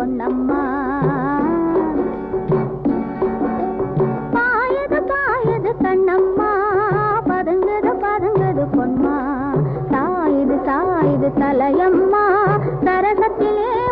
பொன்னம்மா. பாயது பாயது கண்ணம்மா. பதுங்குது பதுங்குது பொன்மா. தாயுது தாயுது தலையம்மா. தரகத்திலே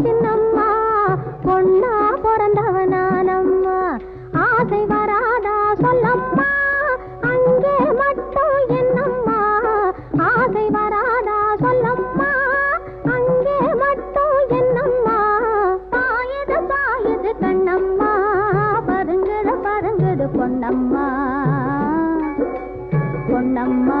பொன்னம்மா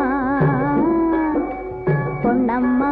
பொன்னம்மா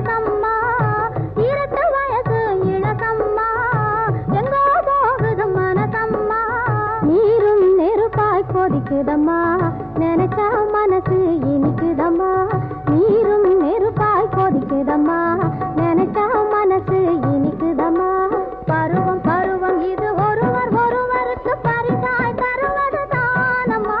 கொதிக்குதம்மா நினைச்சா மனசு இனிக்குதம்மா. நீரும் நெருப்பாய் கொதிக்குதம்மா. நினைச்சா மனசு இனிக்குதம்மா. பருவம் பருவம் இது ஒருவர் ஒருவருக்கு பரிசாய் தருவதுதானம்மா.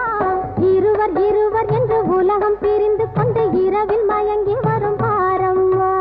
இருவர் இருவர் என்று உலகம் பிரிந்து கொண்டு இரவில் மயங்கி வரும் பாரம்மா.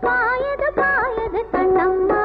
பாயது பாயது கண்ணம்மா.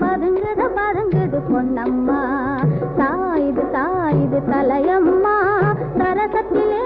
பதுங்குது பதுங்குது பொன்னம்மா. சாயுது தாய் தலையம்மா சரசத்திலே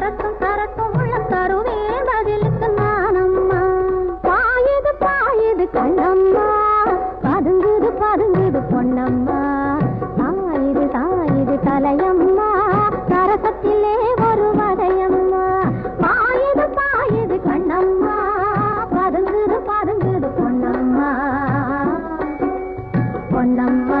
பொன்னம்மா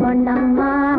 பொன்னம்மா.